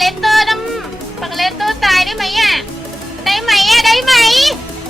เลสเตอร์น้ำปากกาเลสเตอร์ตายได้ไหมอะ ได้ไหมอะ ได้ไหม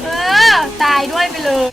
เออ ตายด้วยไปเลย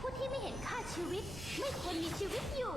ผู้ที่ไม่เห็นค่าชีวิต ไม่ควรมีชีวิตอยู่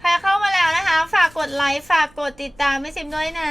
ใครเข้ามาแล้วนะคะ ฝากกดไลค์ ฝากกดติดตามไม่ซิมด้วยนะ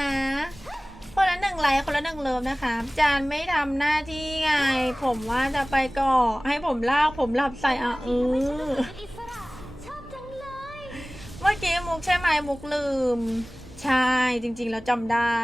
คนละหนึ่งไลค์ คนละหนึ่งเลิฟนะคะ จานไม่ทำหน้าที่ไง ผมว่าจะไปก่อ ให้ผมลากผมหลับใส่อะเออเป็นอิสระชอบจังเลยเมื่อกี้มุกใช่ไหมมุกลืม ใช่จริง ๆ แล้วจำได้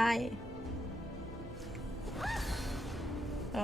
เอ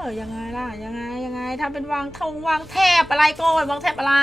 อ ยังไงล่ะ ยังไงยังไงทำเป็นวางทงวางแถบอะไรก่อนวางแถบอะไร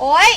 โอ๊ย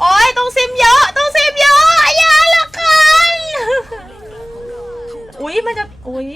โอ๊ยต้องซิมเยอะต้องซิมเยอะอย่าละกัน อุ๊ย มันจะอุ้ย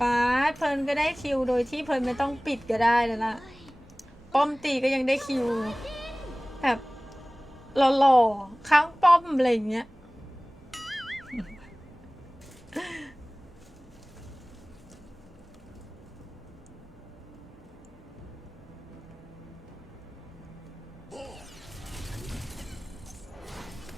ป้าดเพลินก็ได้คิวโดยที่เพลินไม่ต้องปิดก็ได้แล้วล่ะ ป้อมตีก็ยังได้คิว แบบหล่อๆค้างป้อมอะไรอย่างเงี้ย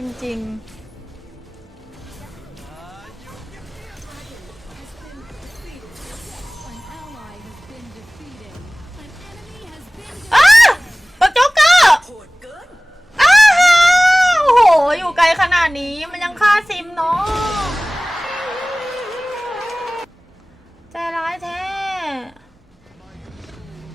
จริง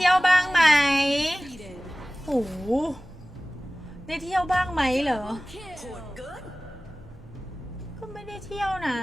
ที่ยวบ้างไหมโหได้เที่ยวบ้างไหมเหรอ ก็ไม่ได้เที่ยวนะ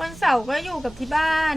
วันเสาร์ก็อยู่กับที่บ้าน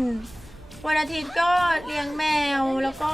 วันอาทิตย์ก็เลี้ยงแมวแล้วก็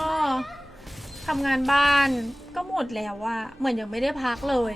ทำงานบ้านก็หมดแล้วอะเหมือนยังไม่ได้พักเลย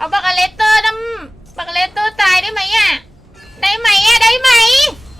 เอาปากกาเลสเตอร์น้ำปากกาเลสเตอร์ตายได้ไหมอะได้ไหมอะได้ไหม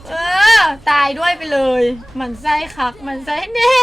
เออ ตายด้วยไปเลย มันไส้คัก มันไส้แน่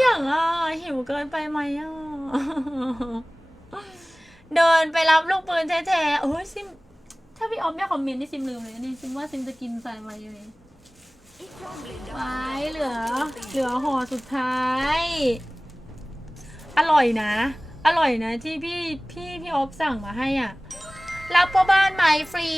อย่างอะหิวเกินไปไหมอะเดินไปรับลูกปืนแท้ๆโอ้ยซิม ถ้าพี่ออฟไม่คอมเมนต์นี่ซิมลืมเลยนี่ซิมว่าซิมจะกินใส่มาอยู่นี่ไว้เหลือ เหลือห่อสุดท้าย อร่อยนะ อร่อยนะที่พี่พี่พี่ออฟสั่งมาให้อะ รับพ่อบ้านไม้ฟรี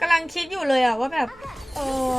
กำลังคิดอยู่เลยอะว่าแบบเออ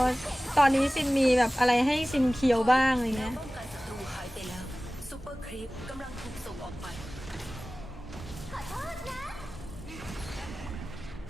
ตอนนี้ซิมมีแบบอะไรให้ซิมเคียวบ้างอะไรเงี้ยซูเปอร์ครีปกำลังถูก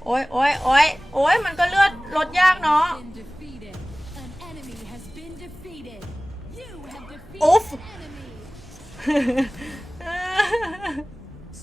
โอ้ยโอ้ยโอ้ยโอ้ยมันก็เลือดลดยากเนาะ Been defeated. An enemy has been defeated. You have defeated Oof. an enemy.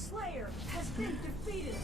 Slayer has been defeated.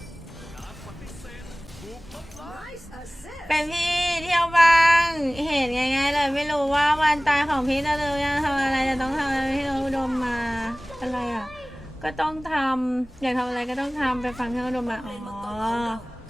Nice assist. เป็นพี่เที่ยวบ้าง เห็นง่ายๆเลย ไม่รู้ว่าวันตายของพี่ตะลือยังทำอะไรจะต้องทำอะไรพี่เราอุดมมาอะไรอะ ก็ต้องทำอยากทำอะไรก็ต้องทำไปฟังพี่อุดมมาอ๋อ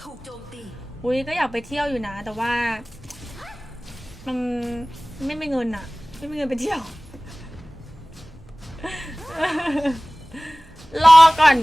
ถูกโจมตีอุ้ยก็อยากไปเที่ยวอยู่นะ แต่ว่ามันไม่มีเงินอะไม่มีเงินไปเที่ยว รอก่อน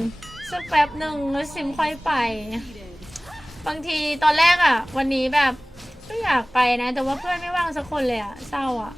สักแป๊บหนึ่งแล้วซิมค่อยไป บางทีตอนแรกอะวันนี้แบบก็อยากไปนะ แต่ว่าเพื่อนไม่ว่างสักคนเลยอะเศร้าอะ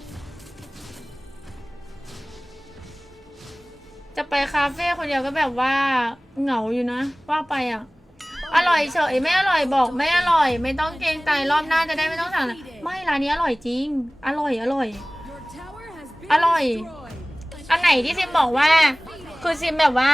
จะไปคาเฟ่คนเดียวก็แบบว่าเหงาอยู่นะ ว่าไปอะ อร่อยเฉยไม่อร่อยบอกไม่อร่อย ไม่ต้องเกรงใจรอบหน้าจะได้ไม่ต้องสั่งไม่ร้านนี้อร่อยจริง อร่อยอร่อย อร่อย อันไหนที่ซิมบอกว่า คือซิมแบบว่า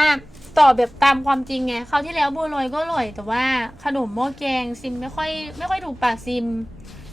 ตอบแบบตามความจริงไงคราวที่แล้วบัวลอยก็อร่อย แต่ว่าขนมหม้อแกงซิมไม่ค่อยไม่ค่อยถูกปากซิม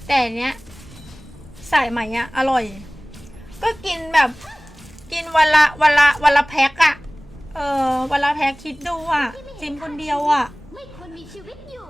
แต่เนี้ยสายใหม่อะอร่อย ก็กินแบบกินวันละวันละวันละแพ็คอะเออวันละแพ็คคิดดูอะซิมคนเดียวอะ ไม่ควรมีชีวิตอยู่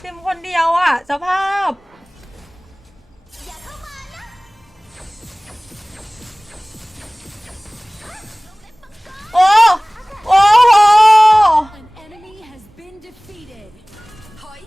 ซิมคนเดียวอะสภาพ อย่าเข้ามานะโอ้โอ้โห An enemy has been defeated. ถอย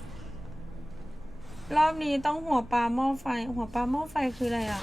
รอบนี้ต้องหัวปลาหม้อไฟ หัวปลาหม้อไฟคืออะไรอะ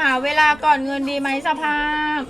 หาเวลาก่อนเงินดีไหมสภาพ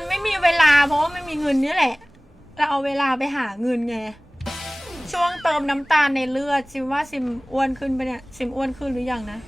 มันไม่มีเวลาเพราะว่าไม่มีเงินนี่แหละ เราเอาเวลาไปหาเงินไง ช่วงเติมน้ำตาลในเลือดซิมว่าซิมอ้วนขึ้นไปเนี่ยซิมอ้วนขึ้นหรือยังนะ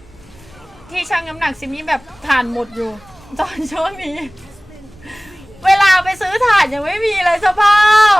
ที่ชั่งน้ำหนักซิมนี่แบบถ่านหมดอยู่ ตอนช่วงนี้ เวลาไปซื้อถ่านยังไม่มีเลยสภาพ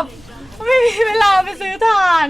ไม่มีเวลาไปซื้อถ่าน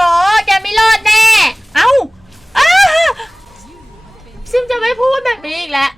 ออแกไม่รอดแน่ เอ้าอ้าซิมจะไม่พูดแบบนี้อีกแล้ว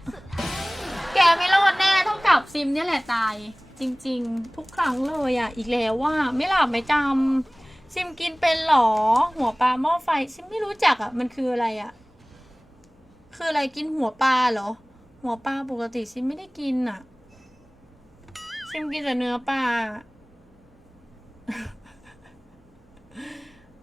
แกไม่รอดแน่เท่ากับซิมเนี่ยแหละตาย จริง ๆ ทุกครั้งเลยอะ อีกแล้วว่าไม่หลับไม่จำซิมกินเป็นหรอ หัวปลาหม้อไฟ ซิมไม่รู้จักอะ มันคืออะไรอะ คืออะไรกินหัวปลาเหรอ หัวปลาปกติซิมไม่ได้กินอะ ซิมกินแต่เนื้อปลา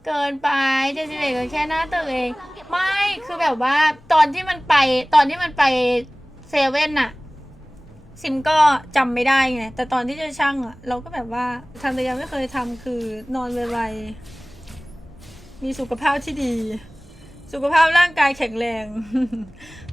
เกินไปเจสิเบก็แค่หน้าตึกเอง ไม่คือแบบว่าตอนที่มันไปตอนที่มันไปเซเว่นน่ะ ซิมก็จำไม่ได้ไง แต่ตอนที่จะช่างอะเราก็แบบว่าทำแต่ยังไม่เคยทำคือนอนไวๆมีสุขภาพที่ดี สุขภาพร่างกายแข็งแรง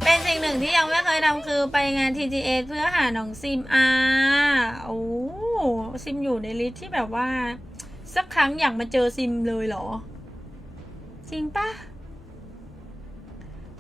เป็นสิ่งหนึ่งที่ยังไม่เคยทำคือไปงาน TGA เพื่อหาน้องซิมอาโอ้ซิมอยู่ในลิสที่แบบว่า สักครั้งอยากมาเจอซิมเลยเหรอ จริงปะ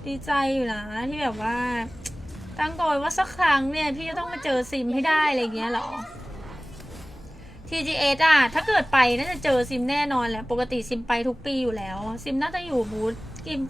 ดีใจอยู่นะที่แบบว่า ตั้งโกยว่าสักครั้งเนี่ย พี่จะต้องมาเจอซิมให้ได้อะไรเงี้ยเหรอ TGS อะ ถ้าเกิดไปน่าจะเจอซิมแน่นอนแหละ ปกติซิมไปทุกปีอยู่แล้ว ซิมน่าจะอยู่บูธกิม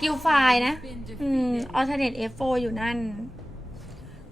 กิลไฟนะ อืม alternate F4 อยู่นั่น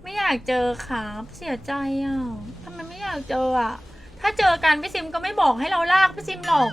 ไม่อยากเจอครับ เสียใจอะทำไมไม่อยากเจออะ ถ้าเจอกันพี่ซิมก็ไม่บอกให้เราลากพี่ซิมหรอก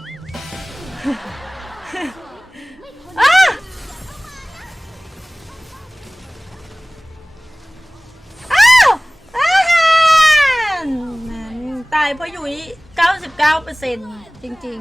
อ้าอ้าวอ้าวนั้นตายเพราะยุ้ย99%จริง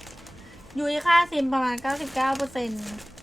ๆ ยุ้ยค่าซิมประมาณ 99%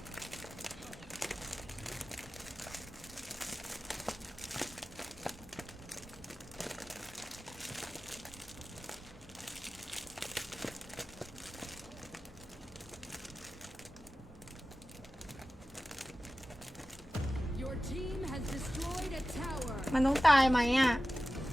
มันต้องตายไหมอะ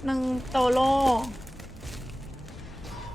นางโตโร่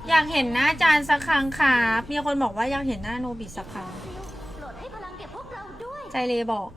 อยากเห็นหน้าจานสักครั้งครับมีคนบอกว่าอยากเห็นหน้าโนบิสักครั้งซิลโปรดให้พลังแก่พวกเราด้วย ใจเลบอก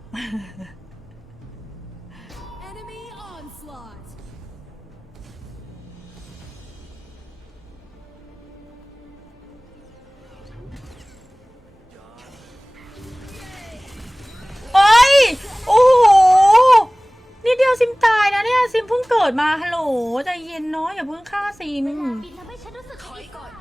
กิดมาฮัลโหลใจเย็นเนาะอย่าเพิ่งฆ่าซิมเวลาบินทำให้ฉันรู้สึกถอยก่อน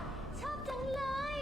ชอบจังเลย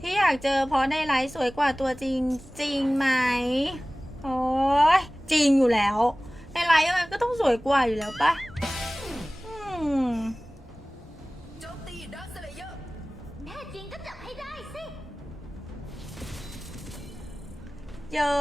ที่อยากเจอเพราะในไลฟ์สวยกว่าตัวจริงจริงไหมโอ้ยจริงอยู่แล้ว ในไลฟ์มันก็ต้องสวยกว่าอยู่แล้วปะอืมโจมตีดักสเลเยอร์แน่จริงก็จับให้ได้สิ เย้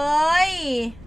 ยอย่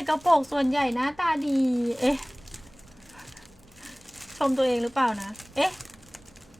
กกระโปรงส่วนใหญ่หน้าตาดี เอ๊ะ ชมตัวเองหรือเปล่านะ เอ๊ะ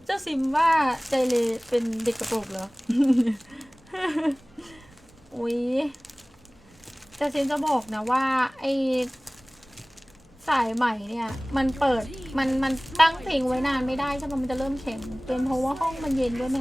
เจ้าซิมว่าใจเลเป็นเด็กกระโปรงเหรอ อุ๊ยแต่ซิมจะบอกนะว่า ไอสายใหม่เนี่ย มันเปิดมันมันตั้งทิ้งไว้นานไม่ได้ใช่ไหมมันจะเริ่มแข็งเป็นเพราะว่าห้องมันเย็นด้วยไหม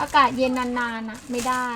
อากาศเย็นนานๆอะไม่ได้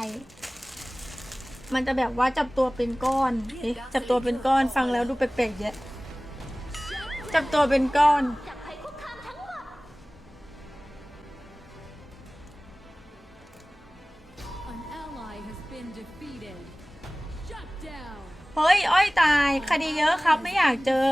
มันจะแบบว่าจับตัวเป็นก้อนเอ๊ะจับตัวเป็นก้อนฟังแล้วดูแปลกๆเยอะ จับตัวเป็นก้อนจับภัยคุกคามทั้งหมด An ally has been defeated. Shut down. เฮ้ย อ้อยตาย คดีเยอะครับไม่อยากเจอ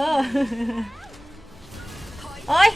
เอ้ย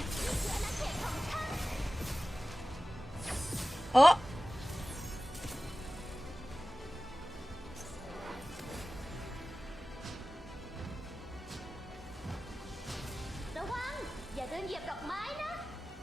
โอ้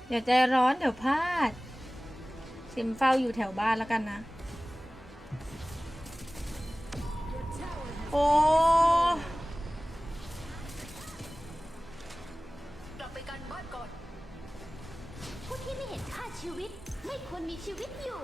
อย่าใจร้อนเดี๋ยวพลาด ซิมเฝ้าอยู่แถวบ้านแล้วกันนะ Your tower has โอ้กลับไปกันบ้านก่อน ผู้ที่ไม่เห็นค่าชีวิต ไม่ควรมีชีวิตอยู่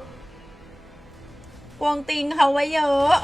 กวงติงเขาไว้เยอะ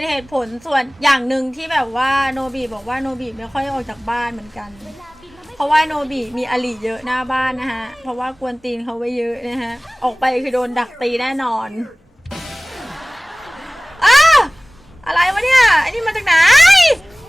เป็นเหตุผลส่วนอย่างหนึ่งที่แบบว่าโนบีบอกว่าโนบีไม่ค่อยออกจากบ้านเหมือนกัน เพราะว่าโนบีมีอลีเยอะหน้าบ้านนะฮะ เพราะว่ากวนตีนเขาไว้เยอะนะฮะ ออกไปคือโดนดักตีแน่นอนอ้าอะไรวะเนี่ยอ้นี่มาจากไหน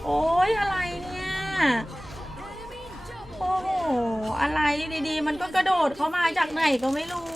โอ้ยอะไรเนี่ย โอ้โห อะไรดีๆ มันก็กระโดดเข้ามาจากไหนก็ไม่รู้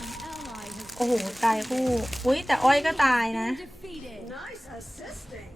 an ally has โอ้โห ตายคู่ อุ้ยแต่อ้อยก็ตายนะ been defeated. Nice assisting.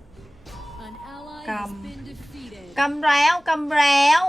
An ally Cầm. has been defeated. กำแล้ว กำแล้ว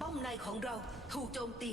ป้อมในของเราถูกโจมตี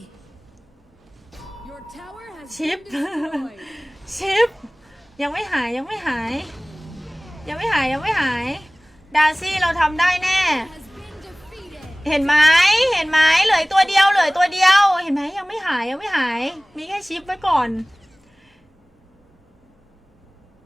Your tower has Chip. been destroyed. ชิป ยังไม่หายยังไม่หาย ยังไม่หายยังไม่หาย ดาซี่เราทำได้แน่ has been defeated. เห็นไหมเห็นไหมเหลือตัวเดียวเหลือตัวเดียว เห็นไหมยังไม่หายยังไม่หาย มีแค่ชิปไว้ก่อน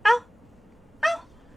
เอ้า เอ้า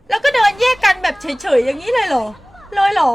แล้วก็เดินแยกกันแบบเฉยๆอย่างนี้เลยเหรอ เลยเหรอ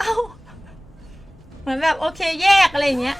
เอ้า เหมือนแบบโอเคแยกอะไรอย่างเงี้ย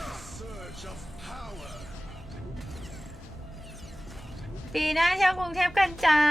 ปีหน้าเที่ยวกรุงเทพกันจา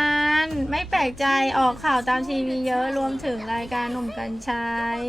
นไม่แปลกใจออกข่าวตามทีวีเยอะรวมถึงรายการหนุ่มกัญชัย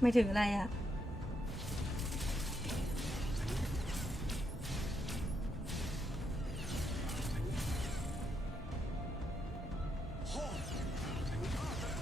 ไม่ถึงอะไรอะ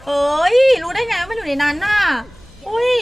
เอ้ย รู้ได้ไงว่ามันอยู่ในนั้นน่ะ อุ้ย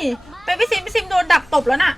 ไปพี่ซิมพี่ซิมโดนดักตบแล้วน่ะ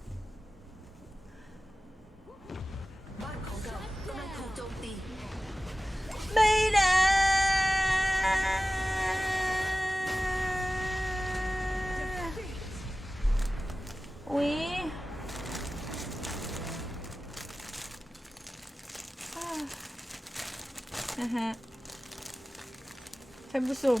ท่านผู้ชม